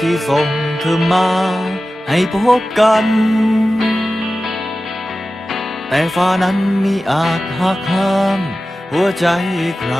ที่ส่งเธอมาให้พบกัน แต่ฟ้านั้นมีอาจหักห้าม หัวใจใคร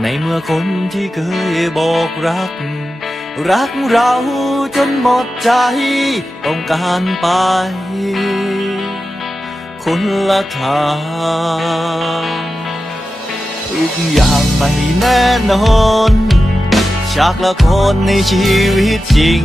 ในเมื่อคนที่เคยบอกรัก รักเราจนหมดใจต้องการไป คนละทางทุกอย่างไม่แน่นอน ฉากละครในชีวิตจริง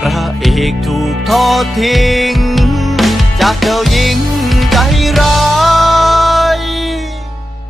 พระเอกถูกทอดทิ้ง จากเจ้าหญิงใจร้าย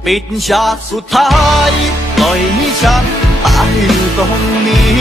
ปิดฉากสุดท้ายปล่อยให้ฉันตายอยู่ตรงนี้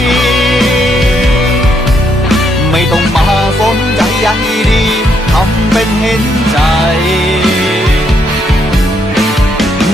ไม่ต้องมาสนใจใยดีทำเป็นเห็นใจ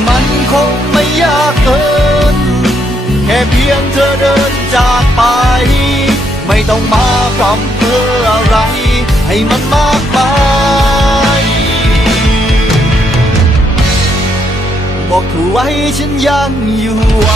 มันคงไม่ยากเกิน เธอเดินจากไป ไม่ต้องมาพร่ำเพื่ออะไร ให้มันมากมายบอกเธอไว้ฉันยังอยู่ไหว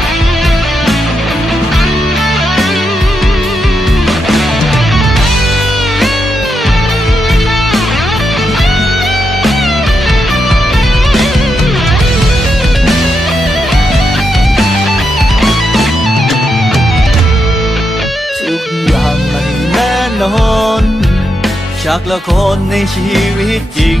ฉากละครในชีวิตจริง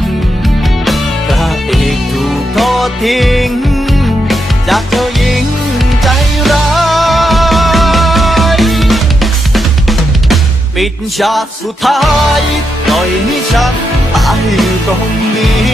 พระเอกถูกทอดทิ้ง จากเจ้าหญิงใจร้าย ปิดฉากสุดท้ายปล่อยให้ฉันตายอยู่ตรงนี้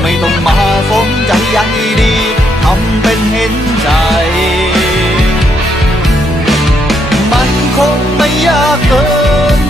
ไม่ต้องมาสนใจใยดีทำเป็นเห็นใจ คงไม่ยากเกิน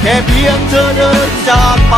แค่เพียงเธอเดินจากไป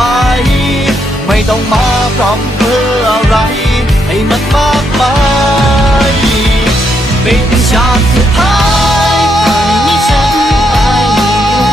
ไม่ต้องมาพร่ำเพื่ออะไร ให้มันมากมายเป็นฉากสุดท้ายปล่ให้ฉันตายอยู่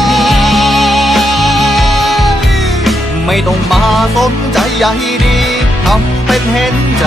ตรไม่ต้องมาสนใจใยดีทำเป็นเห็นใจ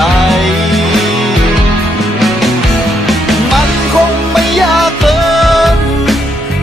มันคงไม่ยากเ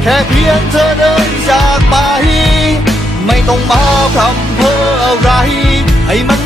ค่เพียงเธอเดินจากไป ไม่ต้องมาพรำเพ้ออะไร ให้มัน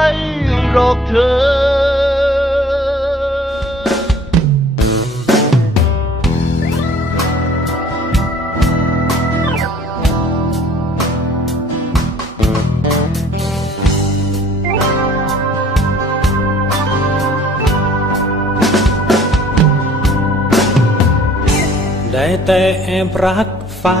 แต่แอบรักเฝ้า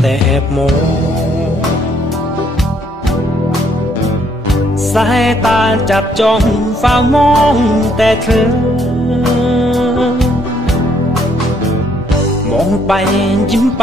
แต่แอบมองสายตาจับจ้องเฝ้ามองแต่เธอ มองไปยิ้มไป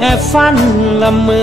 แอบฝันละเมอ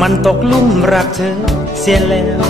มันตกลุ่มรักเธอเสียแล้ว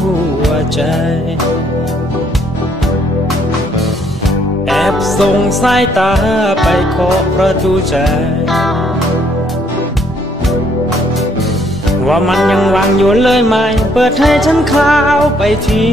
หัวใจ แอบส่งสายตาไปเคาะประตูใจ ว่ามันยังวางอยู่เลยไหม เปิดให้ฉันเข้าวไปที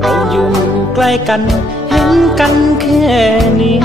เราอยู่ใกล้กัน เห็นกันแค่นี้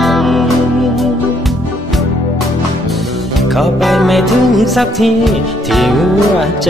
เข้าไปไม่ถึงสักที ที่หัวใจ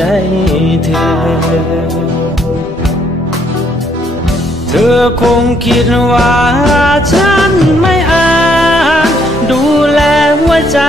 เธอ เธอคงคิดว่าฉันไม่อาจดูแลหัวใจ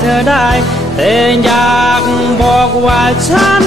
เธอได้ แต่อยากบอกว่าฉัน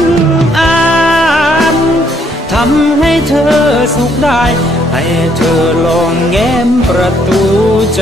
อานทำให้เธอสุขได้ ให้เธอลองแง้มประตูใจ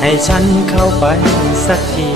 ให้ฉันเข้าไปสักที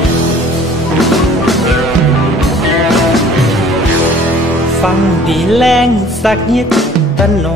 ฟังดีแรงสักนิด ตะโน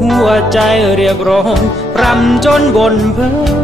หัวใจเรียกร้องพรำจนบนเพ้อ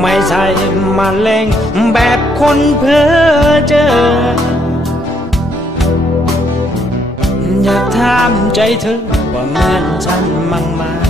ไม่ใช่มาแรงแบบคนเพ้อเจอ อยากถามใจเธอว่ามือนฉันมั่งมา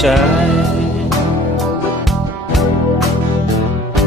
ใจ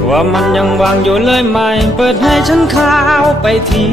ว่ามันยังวางอยู่เลยไหม เปิดให้ฉันเข้าวไปที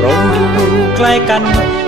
เราอยู่ใกล้กัน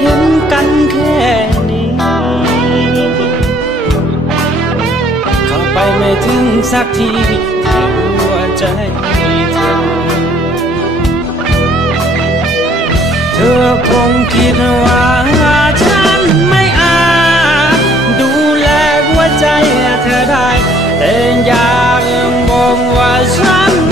เห็นกันแค่นี้ เข้าไปไม่ถึงสักทีที่หัวใจเธอเธอคงคิดว่า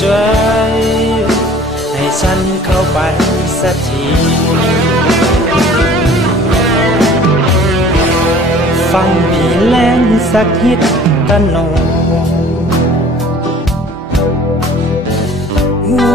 ใจให้ฉันเข้าไปสักทีฟังพี่แล้งสักฮิตตะโน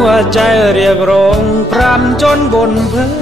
วใจเรียกร้องพรำจนบนเพ้อ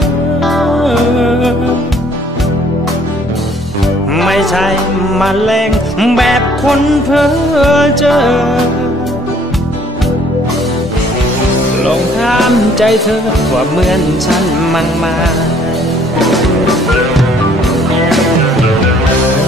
ไม่ใช่มาแรงแบบคนเพ้อเจอลองถามใจเธอว่าเหมือนฉันมั่งมา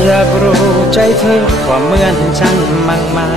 อยากรู้ใจเธอว่าเหมือนฉันมั่งมา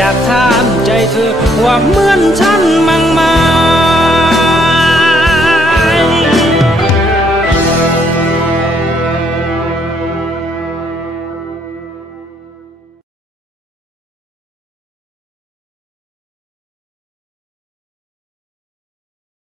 อยากถามใจเธอว่าเหมือนฉันมั่งไหม